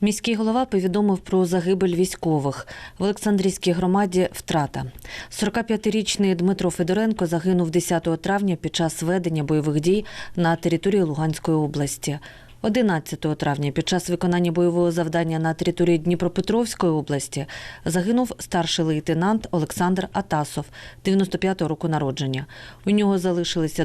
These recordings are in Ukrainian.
Міський голова повідомив про загибель військових. В Олександрійській громаді втрата. 45-річний Дмитро Федоренко загинув 10 травня під час ведення бойових дій на території Луганської області. 11 травня під час виконання бойового завдання на території Дніпропетровської області загинув старший лейтенант Олександр Атасов, 95-го року народження. У нього залишилися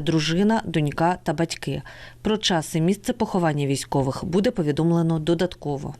дружина, донька та батьки. Про час і місце поховання військових буде повідомлено додатково.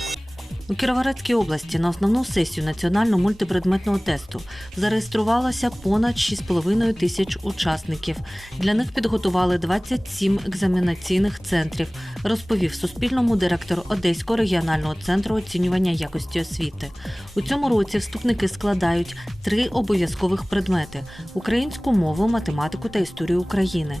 У Кіровоградській області на основну сесію національного мультипредметного тесту зареєструвалося понад 6,5 тисяч учасників. Для них підготували 27 екзаменаційних центрів, розповів Суспільному директор Одеського регіонального центру оцінювання якості освіти. У цьому році вступники складають три обов'язкових предмети: українську мову, математику та історію України.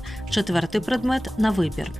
Четвертий предмет на вибір.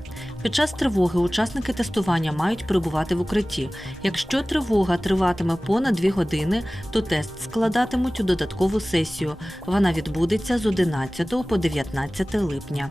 Під час тривоги учасники тестування мають перебувати в укритті. Якщо тривога триватиме понад дві години, то тест складатимуть у додаткову сесію. Вона відбудеться з 11 по 19 липня.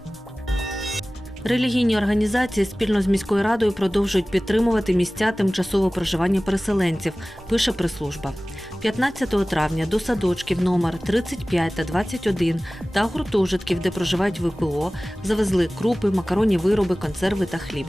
Релігійні організації спільно з міською радою продовжують підтримувати місця тимчасового проживання переселенців, пише прес-служба. 15 травня до садочків номер 35 та 21 та гуртожитків, де проживають ВПО, завезли крупи, макаронні вироби, консерви та хліб.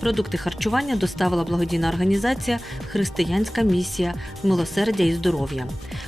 Продукти харчування доставила благодійна організація Християнська місія милосердя і здоров'я.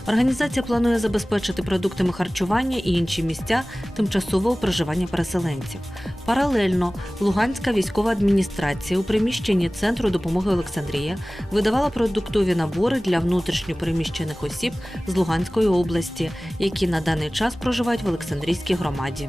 Організація планує забезпечити продуктами харчування і інші місця тимчасового проживання переселенців. Паралельно Луганська військова адміністрація у приміщенні Центру допомоги Олександрія видавала продуктові набори для внутрішньопереміщених осіб з Луганської області, які на даний час проживають в Олександрійській громаді.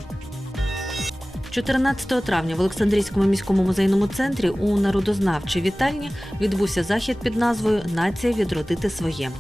14 травня в Олександрійському міському музейному центрі у народознавчій вітальні відбувся захід під назвою Нація відродити своє.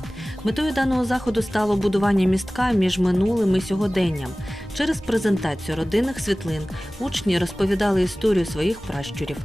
Метою даного заходу стало будування містка між минулим і сьогоденням. Через презентацію родинних світлин учні розповідали історію своїх пращурів.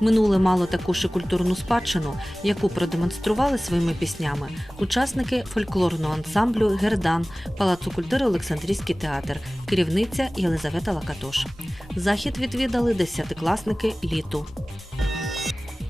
Минуле мало також і культурну спадщину, яку продемонстрували своїми піснями учасники фольклорного ансамблю Гердан Палацу культури Олександрійський театр, керівниця Єлизавета Лакатош. Захід відвідали десятикласники літу.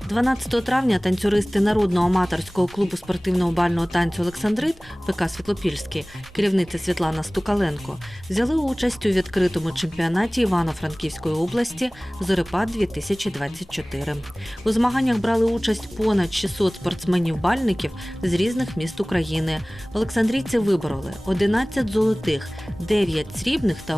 12 травня танцюристи народного аматорського клубу спортивного бального танцю Олександрит ПК Світлопільський, керівниця Світлана Стукаленко, взяли участь у відкритому чемпіонаті Івано-Франківської області Зорепад 2024 У змаганнях брали участь понад 600 спортсменів-бальників з різних міст України. Олександрійці вибороли 11 золотих, 9 срібних та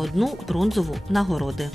одну бронзову нагороди.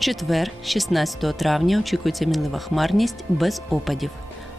Четвер, 16 травня, очікується мінлива хмарність без опадів.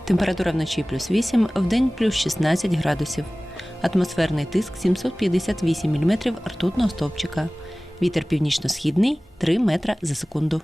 Температура вночі плюс 8, вдень плюс 16 градусів. Атмосферний тиск 758 мм ртутного стовпчика. Вітер північно-східний 3 метра за секунду.